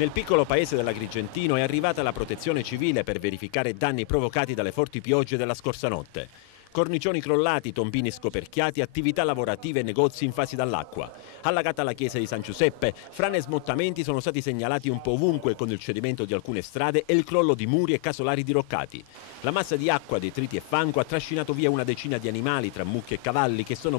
Nel piccolo paese dell'Agrigentino è arrivata la protezione civile per verificare danni provocati dalle forti piogge della scorsa notte. Cornicioni crollati, tombini scoperchiati, attività lavorative e negozi invasi dall'acqua. Allagata la chiesa di San Giuseppe, frane e smottamenti sono stati segnalati un po' ovunque con il cedimento di alcune strade e il crollo di muri e casolari diroccati. La massa di acqua, detriti e fango ha trascinato via una decina di animali tra mucche e cavalli che sono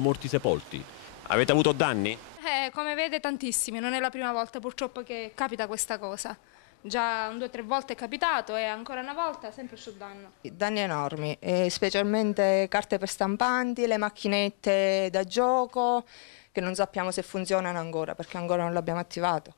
morti sepolti. Avete avuto danni? Eh, come vede tantissimi, non è la prima volta purtroppo che capita questa cosa. Già due o tre volte è capitato e ancora una volta sempre su danno. Danni enormi, eh, specialmente carte per stampanti, le macchinette da gioco che non sappiamo se funzionano ancora perché ancora non l'abbiamo attivato.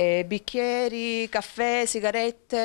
Eh, bicchieri, caffè, sigarette,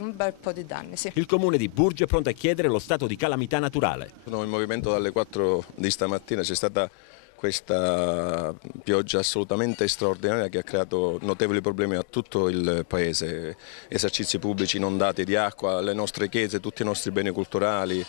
un bel po' di danni. Sì. Il comune di Burgio è pronto a chiedere lo stato di calamità naturale. Sono in movimento dalle 4 di stamattina, c'è stata questa pioggia assolutamente straordinaria che ha creato notevoli problemi a tutto il paese, esercizi pubblici inondati di acqua, le nostre chiese, tutti i nostri beni culturali,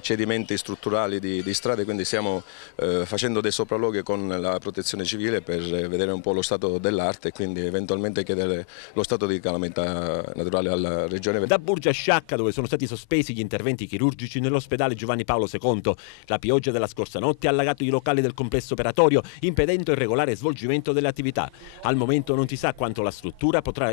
cedimenti strutturali di, di strade, quindi stiamo eh, facendo dei sopralluoghi con la protezione civile per vedere un po' lo stato dell'arte e quindi eventualmente chiedere lo stato di calamità naturale alla regione. Da Burgia Sciacca dove sono stati sospesi gli interventi chirurgici nell'ospedale Giovanni Paolo II, la pioggia della scorsa notte ha allagato i locali del complesso operatorio, impedendo il regolare svolgimento delle attività. Al momento non si sa quanto la struttura potrà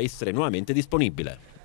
essere nuovamente disponibile.